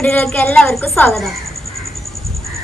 വീഡിയോയിലേക്ക് എല്ലാവർക്കും സ്വാഗതം.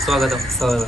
സ്വാഗതം സ്വാഗതം.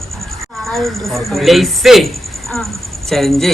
ലൈസേ. ചലഞ്ച്.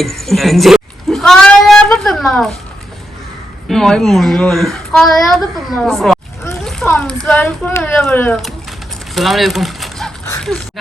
സംസാരിക്കുന്നില്ല ഇവിടെ അസ്സലാമലൈക്കും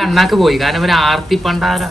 അണ്ണാക്ക് പോയി. കാരണം ഒരു ആർത്തി പണ്ടാര.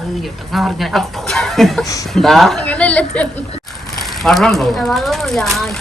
വെള്ളമുണ്ടോ?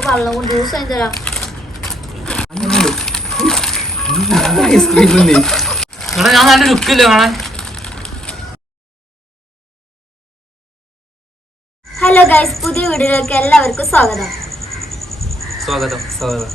വെള്ളം കൊണ്ട് ജ്യൂസ് വാങ്ങി തരാം. ഐസ്ക്രീം ഞാൻ നല്ല ലുക്കില്ല കാണാൻ ഹലോ ഗൈസ് പുതിയ വീഡിയോയിലേക്ക് എല്ലാവർക്കും സ്വാഗതം. സ്വാഗതം സ്വാഗതം.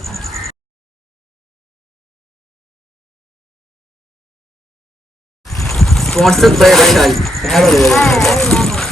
സ്പോൺസർ ബൈ റഷായി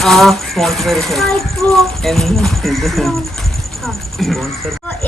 ആ സ്പോൺസർ ബൈ റഷായി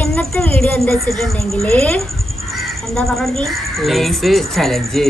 ഇന്നത്തെ വീഡിയോ എന്താ വെച്ചിട്ടുണ്ടെങ്കിൽ എന്താ പറഞ്ഞി ലൈസ് ചലഞ്ച്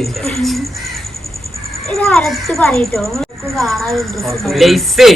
ഇത് അരത്ത് പറയട്ടോ. നിങ്ങൾക്ക് കാണാൻ ഇൻട്രസ്റ്റ് ലൈസ്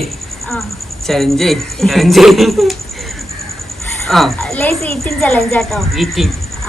ആ. ചലഞ്ച് ചലഞ്ച് ആ. ലൈസ് ഈറ്റിംഗ് ചലഞ്ച് ആട്ടോ. ഈറ്റിംഗ് ആ.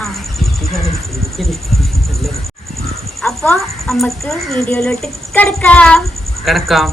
അപ്പൊ നമുക്ക് വീഡിയോയിലോട്ട് കിടക്കാം. കിടക്കാം.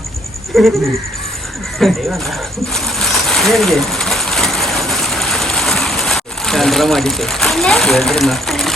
ചന്ദ്രമാടിച്ചു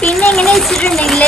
പിന്നെ എങ്ങനെ വെച്ചിട്ടുണ്ടെങ്കിൽ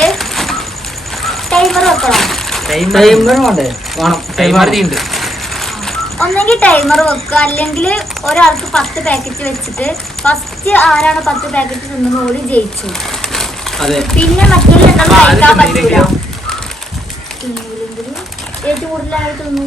ടൈമർ വെക്കണം. ടൈമർ വേണ്ടേ? വേണം. ടൈമർ ഉണ്ട്. ഒന്നെങ്കിൽ ടൈമർ വെക്കുക. അല്ലെങ്കിൽ ഒരാൾക്ക് പത്ത് പാക്കറ്റ് വെച്ചിട്ട് ഫസ്റ്റ് ആരാണ് പത്ത് പാക്കറ്റ് തിന്നുന്ന ഓടി ജയിച്ചു. അതെ. പിന്നെ അത് കഴിക്കാൻ പറ്റില്ല തിന്നില്ലെങ്കിലോ? തിന്നൂലെങ്കിൽ ഏറ്റവും കൂടുതലായിട്ട് തിന്നു?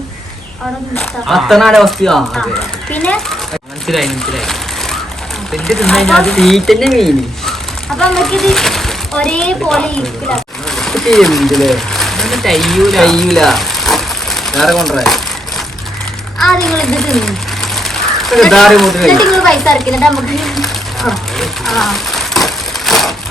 പിന്നെ? മനസ്സിലായി മനസ്സിലായി. അപ്പൊ നമുക്കിത് ഒരേപോലെ വേറെ കൊണ്ടുവരാ ആദ്യം നിങ്ങൾ ഇത് തിന്നു. ഇതാറ് മൂത്ത് എന്നിട്ട് നിങ്ങൾ പൈസ നമുക്ക് ആ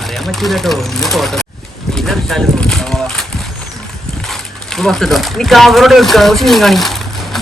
അറിയാൻ പറ്റൂല കേട്ടോ. ഇന്ന് ഫോട്ടോ പിന്നെ എടുത്താലും ഫസ്റ്റ് കേട്ടോ ഇനി കവറോടെ വെക്കാം കാണി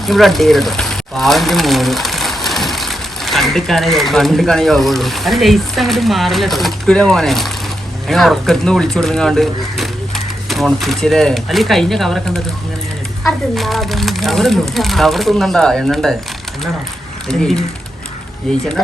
ഇവിടെ അഡ് ചെയ്തോ പാവന്റെ മൂന്ന് കണ്ടിക്കാനേ കണ്ട് കാണി യോഗമുള്ളൂ അത് ലൈസ് അങ്ങോട്ട് മാറില്ല കേട്ടോ. കിട്ടൂല മോനെ. ഞാൻ നിന്ന് വിളിച്ചു കൊടുങ്ങാണ്ട് ഉണപ്പിച്ചില്ലേ? അല്ലെ കഴിഞ്ഞ കവറൊക്കെ എന്താ കവർ തിന്നണ്ട എണ്ണണ്ടേ? ജയിച്ചണ്ട.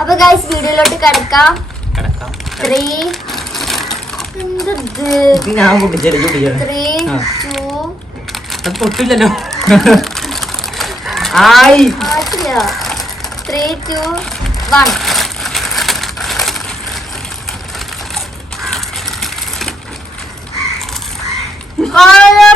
അപ്പൊ ഗൈസ് വീഡിയോയിലോട്ട് കിടക്കാം. കിടക്കാം. ത്രീ ഞാൻ കുട്ടിച്ചേരി കുട്ടിച്ചേരി ത്രീ. ടു പൊട്ടില്ലല്ലോ. ആയി. ത്രീ ടു വൺ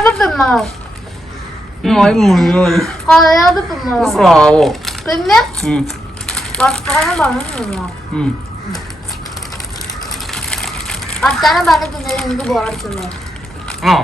കളയാതെ തിന്നോ മോയ് മുഴുവൻ കളയാതെ തിന്നോ സ്രാവോ പിന്നെ? വർത്താനം പറഞ്ഞു തിന്നോ ഉം. വർത്താനം പറഞ്ഞു തിന്നത് എനിക്ക് ബോറടിച്ചുള്ളൂ ആ.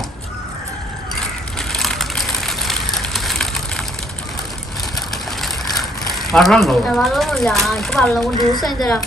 വെള്ളമുണ്ടോ വെള്ളമൊന്നുമില്ല എനിക്ക് വെള്ളം കൊണ്ട് ജ്യൂസ് തരാം.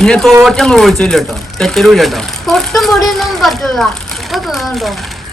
ഇനി തോറ്റൊന്നും ഒഴിച്ചില്ല കേട്ടോ. തെറ്റരൂല കേട്ടോ. പൊട്ടും പൊടിയൊന്നും പറ്റില്ല ഇപ്പൊ തിന്നുന്നുണ്ടോ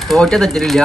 തോറ്റ തെറ്റലില്ല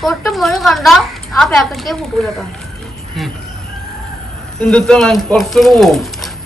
പൊട്ടും പൊടി കണ്ട ആ പാക്കറ്റേ പൊട്ടൂല കേട്ടോ. എന്താണ് കുറച്ച് പോവും.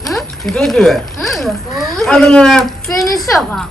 ഉം? ഇത് വെച്ചുവേ ഉം, full അതെങ്ങനെ? ഫിനിഷ് ആക്കാം.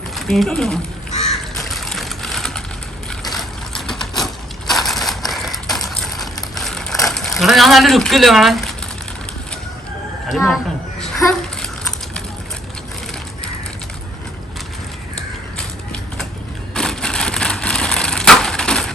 ഇവിടെ ഞാൻ നല്ല ലുക്കില്ല കാണാൻ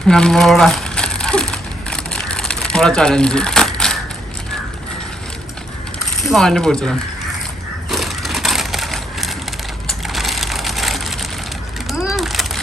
നമ്മളോടെ. നമ്മളെ ചലഞ്ച് മാന്നെ പൊടിച്ചതാണ്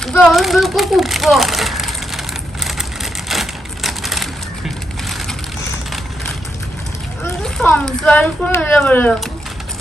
ഇതൊന്നും കുപ്പോ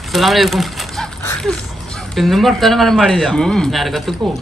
അസ്സലാമലൈക്കും. തിന്നും വർത്താനം പറയാൻ പാടില്ല. നരകത്ത് പോവും.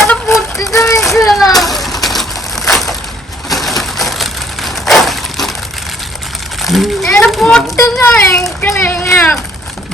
അത് പൊട്ടിച്ച് വെച്ചതാ.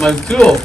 맛있죠?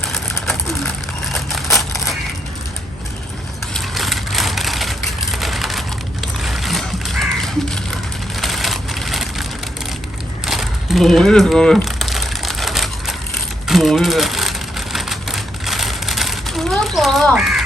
뭐 이래 그걸 뭐 이래 그거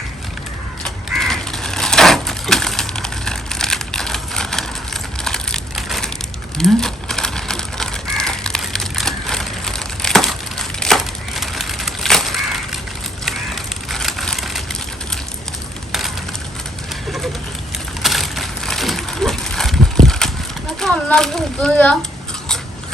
പൊട്ടിച്ച് വെക്കണേ. മരിച്ചുവോ മൂന്ന് മൂന്ന് ഇങ്ങ് പോ. നിനക്ക് നന്നാക്കി കിട്ടൂല.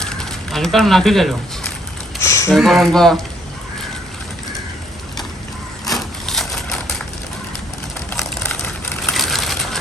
അനക്ക് അണ്ണാക്കില്ലല്ലോ എന്താ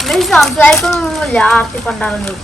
നീ സംസാരിക്കുന്നൊന്നുമില്ല ആർത്തി പണ്ടാറുന്നത്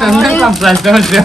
എന്താ സംസാരിക്കാൻ പറ്റില്ല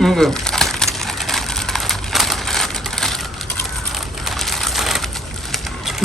നമുക്ക്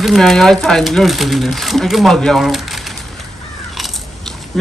ഇത് മേലായി ചാനലിൽ വിളിച്ചിട്ടില്ലേ എനിക്ക് മതിയാവണം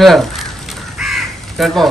ഏ കേട്ടോ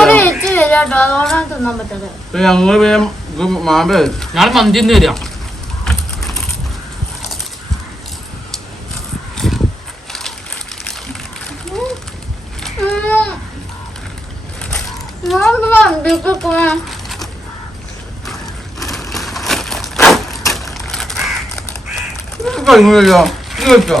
ഈ ചലഞ്ചർ ചോറ് മതിയാവണം വെച്ച് തരാട്ടോ അതുകൊണ്ടാണ് തിന്നാൻ പറ്റത് ഇപ്പൊ ഞങ്ങൾ വേഗം ഇത് മാമ്പേ നാളെ മന്തി ഒന്ന് തരാം കഴിഞ്ഞില്ല ഇത് വെച്ചോ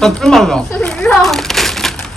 സത്യം പറഞ്ഞോ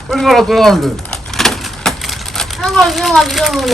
ഒരു കിടക്കുന്നുണ്ട്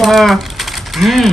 ആ ഉം.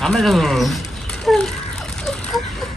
അമ്മ തോന്നുള്ളൂ സംസാരിക്കില്ല അതുകൊണ്ടാണ് ഉം. ഒരു തീറ്റ തീറ്റ അപ്പൊ തീറ്റ തിന്നുമ്പോ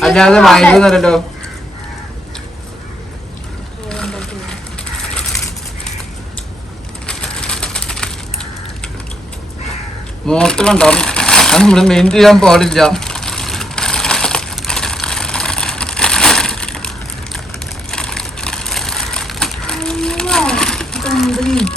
അപ്പൊ വാങ്ങിച്ചു തരട്ടോ മോട്ടർ ഉണ്ടാവും അത് നമ്മൾ മെയിൻ ചെയ്യാൻ പാടില്ല.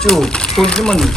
കൊടുക്കും മതി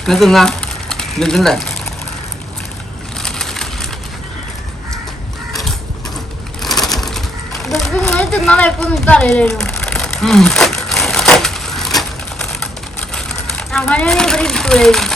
എന്നാ തിന്നാ ഇതില്ലേ ഇതൊക്കെ ഇങ്ങനെ തിന്നാൻ എപ്പോ നിനക്ക് അറിയില്ലായിരുന്നു അങ്ങനെയാണ് ഇവിടെ ഇരിക്കുകയായിരുന്നു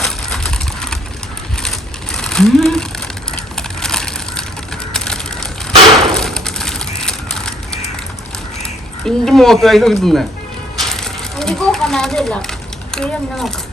എനിക്ക് മോത്തായിട്ട് തിന്നേ എനിക്ക് നോക്കാൻ അതില്ല ശരി എന്നെ നോക്കാം.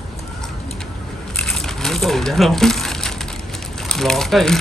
ബ്ലോക്കായി.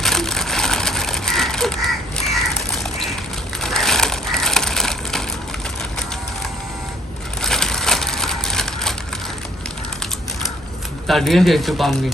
തടിയും ചേച്ചു പന്നി.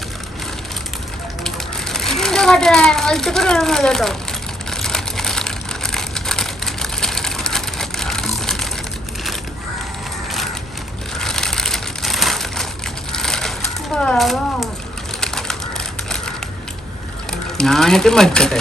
എന്താ കാട്ടേ ഒറ്റക്കൊരു വരുന്നില്ല കേട്ടോ ഞാനിട്ട് മരിക്കട്ടെ.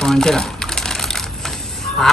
കാണിച്ചതാ. ആ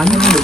അങ്ങനെ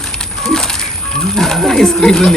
ഐസ്ക്രീം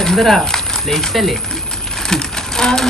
എന്തരാ ലേറ്റ് അല്ലേ?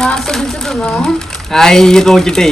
ആസ്വദിച്ച് തിന്നോ ആയി തോറ്റിട്ടേ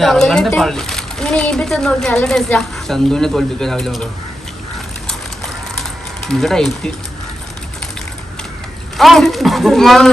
ജർമ്മന്റെ പള്ളി. ഇങ്ങനെ ഈബിച്ച് നോക്കി നല്ല ടേസ്റ്റാ ചന്തുവിനെ തോൽപ്പിക്കാൻ രാവിലെ നോക്കാം നിന്റെ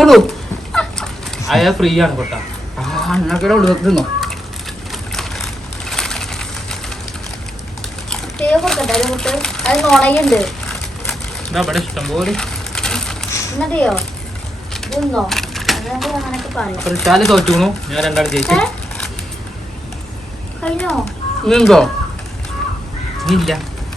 കൊടു. അയാൾ ഫ്രീ ആണ് കൊട്ട. നുണയുണ്ട്. ഇതാ ഇഷ്ടം പോലെ അങ്ങനൊക്കെ പറയും അപ്പൊ റിച്ചാൽ തോറ്റുന്നു ഞാൻ ജയിച്ചു.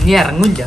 ഇനി ഇറങ്ങില്ല.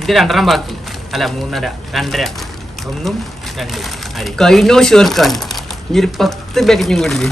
എന്റെ രണ്ടെണ്ണം ബാക്കി. അല്ല മൂന്നര രണ്ടര. ഒന്നും രണ്ടും. കഴിഞ്ഞോ ചേർക്കാൻ ഇനി ഒരു പത്ത് പാക്കറ്റും കൂടി ഇത്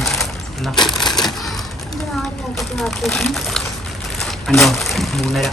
മൂന്നര.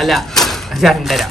അല്ല രണ്ടര.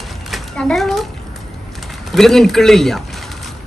രണ്ടേ ഉള്ളൂ. ഇവരൊന്നും എനിക്കുള്ളില്ല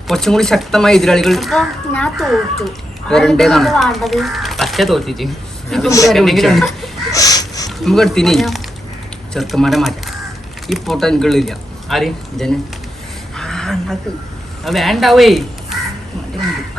കുറച്ചും കൂടി ശക്തമായ എതിരാളികൾ അപ്പൊ ഞാൻ തോറ്റു. വരണ്ടേതാണ്. വേണ്ടത്? തോറ്റിച്ച് ഇപ്പം. നമുക്ക് എടുത്തിനി. ചെറുക്കന്മാരെ മാറ്റാം. ഈ പോട്ട എനിക്കുള്ളില്ല ആര്? ഇതന്നെ അത് വേണ്ടാവേ.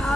ആ.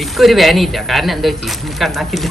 ഇക്കൊരു വേനയില്ല. കാരണം എന്താ വെച്ചി? എനിക്ക് ഉണ്ടാക്കില്ല.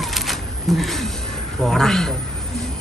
പോടാ.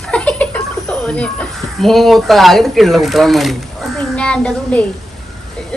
മൂത്ത ഇതൊക്കെ ഉള്ള കുട്ടന്മാരി പിന്നെ എന്റതുണ്ടേ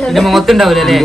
എന്റെ മുഖത്തുണ്ടാവില്ല അല്ലേ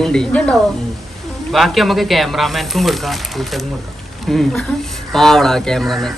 ബാക്കി നമുക്ക് ക്യാമറാമാൻക്കും കൊടുക്കാം ടീച്ചർക്കും കൊടുക്കാം. പാവടാ ക്യാമറമാൻ.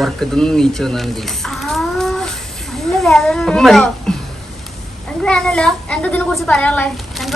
ഉറക്കത്തുനിന്ന് നീച്ചു വന്നാണ് കേസ്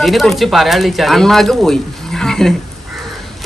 ഇതിനെ കുറിച്ച് പറയാനുള്ള? പോയി.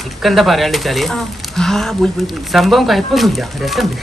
ഇക്കെന്താ പറയാനുള്ള വെച്ചാൽ ആ, ആ പോയി പോയി പോയി. സംഭവം കുഴപ്പമൊന്നുമില്ല. രസമുണ്ട്.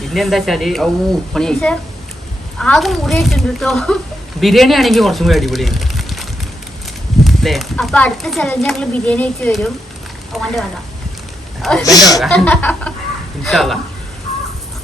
പിന്നെന്താ വെച്ചാൽ ഔ പണിയായി. പക്ഷെ ആകെ മുറി വെച്ചിട്ടുണ്ട് കേട്ടോ ബിരിയാണി ആണെങ്കിൽ കുറച്ചും കൂടി അടിപൊളിയാണ് അല്ലേ? അപ്പൊ അടുത്ത ചലഞ്ച് ഞങ്ങൾ ബിരിയാണി വെച്ച് വരും. ഓന്റെ വക.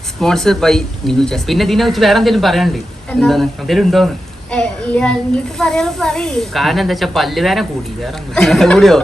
സ്പോൺസർ ബൈ മിനു ജാസ് പിന്നെ ഇതിനെ വെച്ച് വേറെ എന്തെങ്കിലും പറയാനുണ്ട്? എന്താണ്? എന്തെങ്കിലും ഉണ്ടോന്ന്? കാരണം എന്താ വെച്ചാ പല്ലുവേന കൂടി വേറെ കൂടിയോ?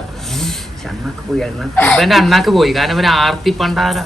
അണ്ണാക്ക് പോയി അണ്ണാക്ക്. ഇവന്റെ അണ്ണാക്ക് പോയി. കാരണം ഇവന് ആർത്തി പണ്ടാരം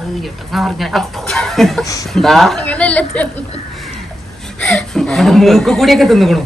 മൂക്ക് കൂടിയൊക്കെ തിന്നുകണു.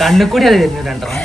കണ്ണു കൂടി അത് തരുന്നു രണ്ടെണ്ണം.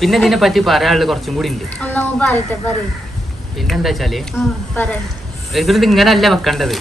പിന്നെ ഇതിനെ പറ്റി പറയാനുള്ളത് കുറച്ചും കൂടി ഉണ്ട്. പിന്നെന്താ വെച്ചാൽ ഇതിനത് ഇങ്ങനല്ല വെക്കേണ്ടത്.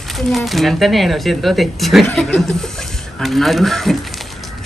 ഇങ്ങനെ തന്നെയാണ് പക്ഷെ എന്തോ തെറ്റി അണ്ണാക്ക്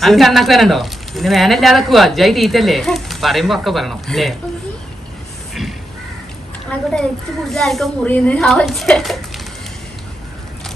അനക്ക് അണ്ണാക്ക് വരണ്ടോ? പിന്നെ വേനല്ലാതെ അജായി തീറ്റല്ലേ? പറയുമ്പോ ഒക്കെ പറയണം അല്ലേ? ആയിക്കോട്ടെ ഏറ്റവും കൂടുതൽ ആർക്കും മുറിയുന്നു ആ വെച്ച രണ്ട് ആ എനിക്ക്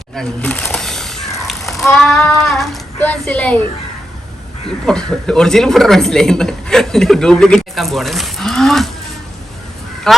മനസ്സിലായി. ഒറിജിനൽ ഫോട്ടോ മനസ്സിലായി. ഡ്യൂപ്ലിക്കേറ്റ് ആക്കാൻ പോണ് ആ?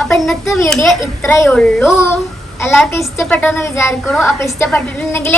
അപ്പൊ ഇന്നത്തെ വീഡിയോ ഇത്രയേ ഉള്ളൂ. എല്ലാവർക്കും ഇഷ്ടപ്പെട്ടെന്ന് വിചാരിക്കണു അപ്പൊ ഇഷ്ടപ്പെട്ടിട്ടുണ്ടെങ്കിൽ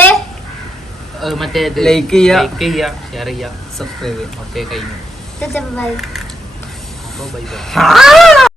മറ്റേ ലൈക്ക് ലൈക്ക് ചെയ്യാ. like ഷെയർ ചെയ്യുക സബ്സ്ക്രൈബ് ഓക്കെ കഴിഞ്ഞു. ബൈ അപ്പോൾ ബൈ ബൈ ആ!